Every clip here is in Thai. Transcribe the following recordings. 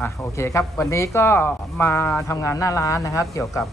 อะโอเคครับ วันนี้ก็มาทำงานหน้าร้านนะครับ เกี่ยวกับ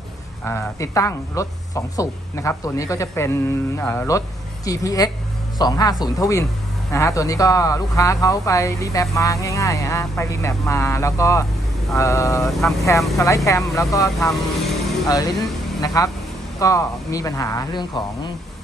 ติดตั้งรถ 2 สูบนะครับ ตัวนี้ก็จะเป็นรถ GPX 250 ทวินนะฮะตัวนี้ก็ลูกค้าเขาไปรีแมปมาง่ายๆนะฮะไปรีแมปมาแล้วก็ทำแคมสไลด์แคมแล้วก็ทำลิ้นนะครับ ก็มีปัญหาเรื่องของ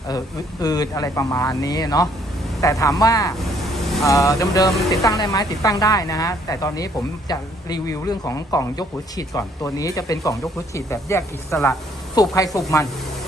อ,อ,อืดอะไรประมาณนี้เนาะแต่ถามว่า เเดิมๆติดตั้งได้ไหมติดตั้งได้นะฮะแต่ตอนนี้ผมจะรีวิวเรื่องของกล่องยกหัวฉีดก่อนตัวนี้จะเป็นกล่องยกหัวฉีดแบบแยกอิสระสูบใครสูบมัน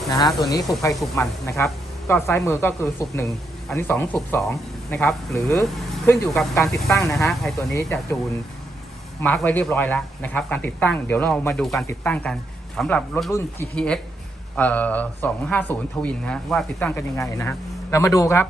นะฮะตัวนี้สูบใครสูบมันนะครับ ก็ซ้ายมือก็คือสูบหนึ่งอันนี้สองสูบสองนะครับหรือขึ้นอยู่กับการติดตั้งนะฮะไอตัวนี้จะจูนมาร์กไว้เรียบร้อยแล้วนะครับการติดตั้งเดี๋ยวเรามาดูการติดตั้งกันสำหรับรถรุ่น GPX เอ่อ250ทวินนะฮะว่าติดตั้งกันยังไงนะฮะ เรามาดูครับ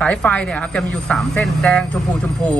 สายไฟเนี่ยครับจะมีอยู่ 3 เส้นแดงชมพูชมพู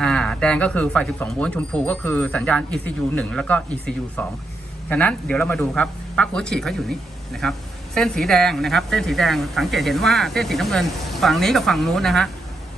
อ่าแดงก็คือไฟ 12 โวลต์ชมพูก็คือสัญญาณ ECU 1 แล้วก็ ECU 2 ฉะนั้นเดี๋ยวเรามาดูครับปลั๊กหัวฉีดเขาอยู่นี่นะครับเส้นสีแดงนะครับ เส้นสีแดงสังเกตเห็นว่าเส้นสีน้ำเงินฝั่งนี้กับฝั่งนู้นนะฮะ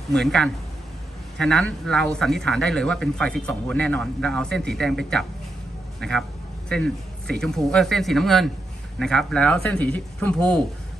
เหมือนกัน ฉะนั้นเราสันนิษฐานได้เลยว่าเป็นไฟ 12 โวลต์แน่นอน เราเอาเส้นสีแดงไปจับนะครับ เส้นสีชมพูเออเส้นสีน้ำเงินนะครับ แล้วเส้นสีชมพู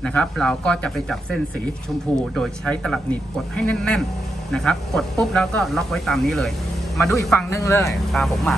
นะครับ เราก็จะไปจับเส้นสีชมพูโดยใช้ตลับหนีบกดให้แน่น ๆนะครับ กดปุ๊บแล้วก็ล็อกไว้ตามนี้เลย มาดูอีกฝั่งนึงเลย ตามผมมา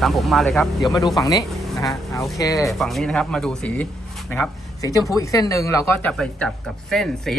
ตามผมมาเลยครับ เดี๋ยวมาดูฝั่งนี้นะฮะโอเค ฝั่งนี้นะครับมาดูสีนะครับ สีชมพูอีกเส้นหนึ่งเราก็จะไปจับกับเส้นสี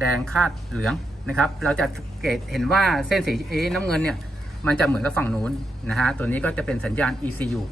แดงคาดเหลืองนะครับ เราจะสังเกตเห็นว่าเส้นสีน้ำเงินเนี่ยมันจะเหมือนกับฝั่งนู้นนะฮะตัวนี้ก็จะเป็นสัญญาณ ECU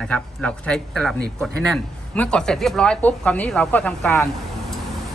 นะครับ เราใช้ตลับหนีบกดให้แน่น เมื่อกดเสร็จเรียบร้อยปุ๊บคราวนี้เราก็ทำการ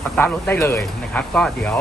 สตาร์ทรถได้เลยนะครับ ก็เดี๋ยว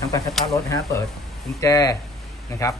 ทำการสตาร์ทรถนะฮะเปิดกุญแจนะครับ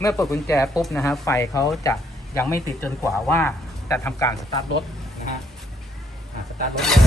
เมื่อเปิดกุญแจปุ๊บนะฮะไฟเขาจะยังไม่ติดจนกว่าว่าจะทำการสตาร์ทรถนะฮะสตาร์ทรถเลย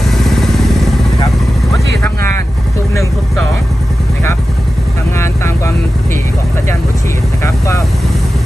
นะครับหัวฉีดทำงานสูบหนึ่งสูบสองนะครับทำงานตามความถี่ของสัญญาณหัวฉีดนะครับ ก็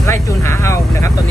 ไล่จูนหาเอานะครับตัวนี้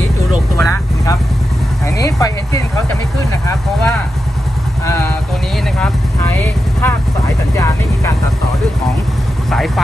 สายไฟ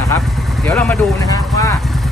นะครับ เดี๋ยวเรามาดูนะฮะว่า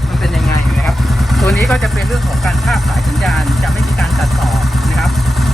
มันเป็นยังไงนะครับ ตัวนี้ก็จะเป็นเรื่องของการภาคสายสัญญาณจะไม่มีการตัดต่อนะครับ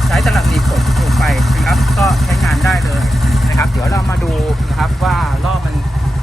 ใช้ตลับหนีบกดลงไปนะครับ ก็ใช้งานได้เลยนะครับ เดี๋ยวเรามาดูนะครับว่ารอบมัน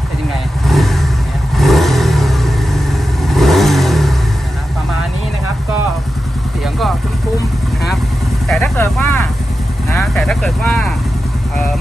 เป็นยังไงนะครับประมาณนี้นะครับก็เสียงก็คุ้มๆนะครับ แต่ถ้าเกิดว่านะแต่ถ้าเกิดว่า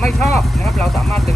ไม่ชอบนะครับเราสามารถดึง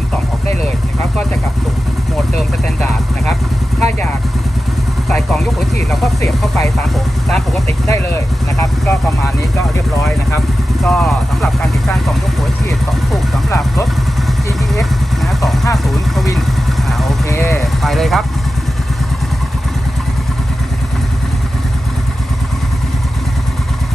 เสียบเข้าไปตามปกตามปกติได้เลยนะครับ ก็ประมาณนี้ก็เรียบร้อยนะครับ ก็สำหรับการติดตั้งกล่องยก